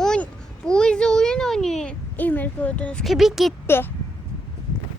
oyun, bu bize oyun oynuyor. Emir gördünüz. Kebik gitti.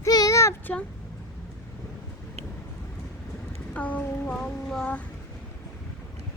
He ne yapacağım? Allah Allah.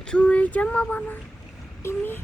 Söyleyeceğim mi bana? Emir.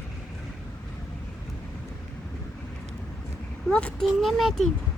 Laf dinlemedin.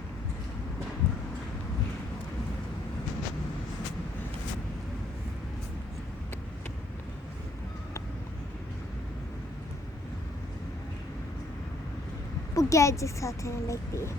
Bu gelecek zaten bekliyor.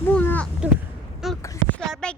Buna dur. Arkadaşlar bek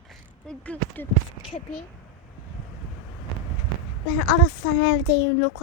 götür köpeği. Ben arastan evdeyim yok.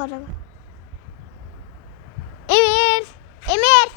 Emir! Emir!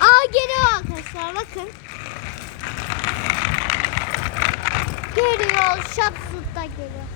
Aa geliyor arkadaşlar bakın. Geliyor şapsutta geliyor.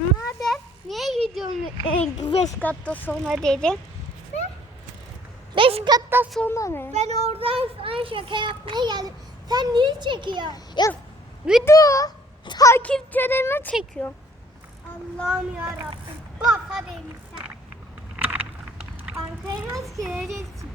Ne haber? Niye gidiyorsun 5 katta sonra dedi? 5 katta sonra ne? Ben oradan sana şaka yapmaya geldim. Sen niye çekiyorsun? Ya video takipçilerime çekiyorum. Allah'ım ya Rabbim. Bak hadi sen. Arkaya nasıl geleceksin?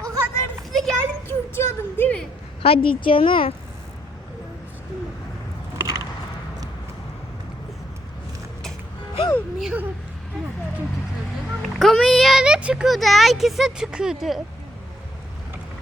O kadar hızlı geldim ki uçuyordum değil mi? Hadi canım. Kameraya çıkıyordu. Herkese çıkıyordu.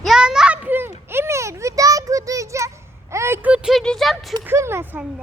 Ya ne yapıyorsun Emir? Vida götüreceğim. E, götüreceğim tükürme sen de.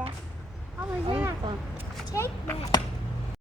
Ama canım çekme.